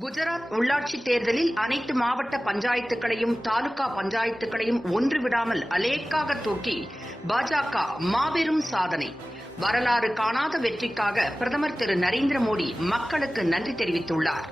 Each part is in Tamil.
குஜராத் உள்ளாட்சி தேர்தலில் அனைத்து மாவட்ட பஞ்சாயத்துகளையும் தாலுகா பஞ்சாயத்துகளையும் ஒன்றுவிடாமல் அலேக்காக தூக்கி பாஜக மாபெரும் சாதனை. வரலாறு காணாத வெற்றிக்காக பிரதமர் திரு நரேந்திர மோடி மக்களுக்கு நன்றி தெரிவித்துள்ளார்.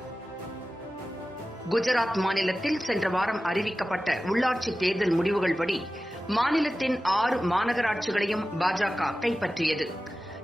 குஜராத் மாநிலத்தில் சென்ற வாரம் அறிவிக்கப்பட்ட உள்ளாட்சி தேர்தல் முடிவுகள்படி மாநிலத்தின் ஆறு மாநகராட்சிகளையும் பாஜக கைப்பற்றியது.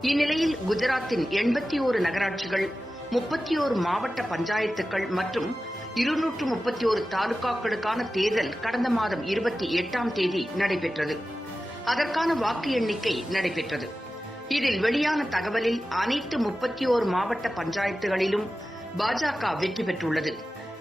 இந்நிலையில் குஜராத்தின் எண்பத்தி ஒரு நகராட்சிகள் முப்பத்தி ஓரு மாவட்ட பஞ்சாயத்துக்கள் மற்றும் இருநூற்று முப்பத்தி ஓரு தாலுகாக்களுக்கான தேர்தல் கடந்த மாதம் இருபத்தி எட்டாம் தேதி நடைபெற்றது. அதற்கான வாக்கு எண்ணிக்கை நடைபெற்றது. இதில் வெளியான தகவலில் அனைத்து முப்பத்தி ஓரு மாவட்ட பஞ்சாயத்துகளிலும் பாஜக வெற்றி பெற்றுள்ளது.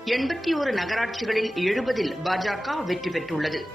எண்பத்தி ஒரு நகராட்சிகளில் எழுபதில் பாஜக வெற்றி பெற்றுள்ளது.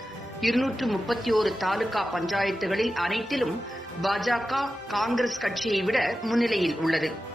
இருநூற்று முப்பத்தி ஒரு தாலுகா பஞ்சாயத்துகளில் அனைத்திலும் பாஜக காங்கிரஸ் கட்சியை விட முன்னிலையில் உள்ளது.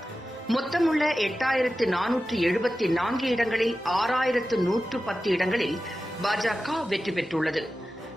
மொத்தமுள்ள எட்டாயிரத்து நானூற்று எழுபத்தி நான்கு இடங்களில் ஆறாயிரத்து நூற்று பத்து இடங்களில் பாஜக வெற்றி பெற்றுள்ளது.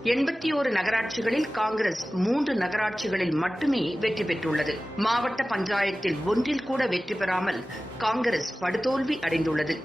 எண்பத்தி ஒரு நகராட்சிகளில் காங்கிரஸ் மூன்று நகராட்சிகளில் மட்டுமே வெற்றி பெற்றுள்ளது. மாவட்ட பஞ்சாயத்தில் ஒன்றில் கூட வெற்றி பெறாமல் காங்கிரஸ் படுதோல்வி அடைந்துள்ளது.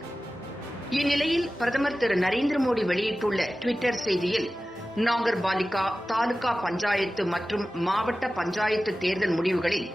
இந்நிலையில் பிரதமர் திரு நரேந்திர மோடி வெளியிட்டுள்ள டுவிட்டர் செய்தியில் நாகர்பாலிகா தாலுகா பஞ்சாயத்து மற்றும் மாவட்ட பஞ்சாயத்து தேர்தல் முடிவுகளில்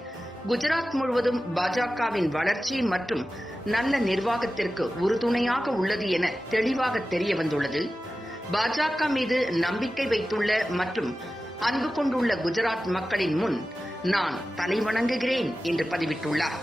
குஜராத் முழுவதும் பாஜகவின் வளர்ச்சி மற்றும் நல்ல நிர்வாகத்திற்கு உறுதுணையாக உள்ளது என தெளிவாக தெரிய வந்துள்ளது. பாஜக மீது நம்பிக்கை வைத்துள்ள மற்றும் அன்பு கொண்டுள்ள குஜராத் மக்களின் முன் நான் தலைவணங்குகிறேன் என்று பதிவிட்டுள்ளார்.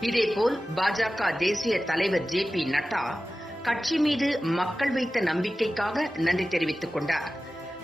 இதேபோல் பாஜக தேசிய தலைவர் ஜே பி நட்டா கட்சி மீது மக்கள் வைத்த நம்பிக்கைக்காக நன்றி தெரிவித்துக் கொண்டார்.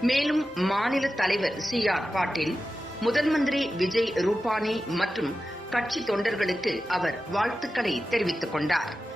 மேலும் மாநில தலைவர் சி ஆர் பாட்டீல் முதல் மந்திரி விஜய் ரூபானி மற்றும் கட்சி தொண்டர்களுக்கு அவர் வாழ்த்துக்களை தெரிவித்துக் கொண்டார்.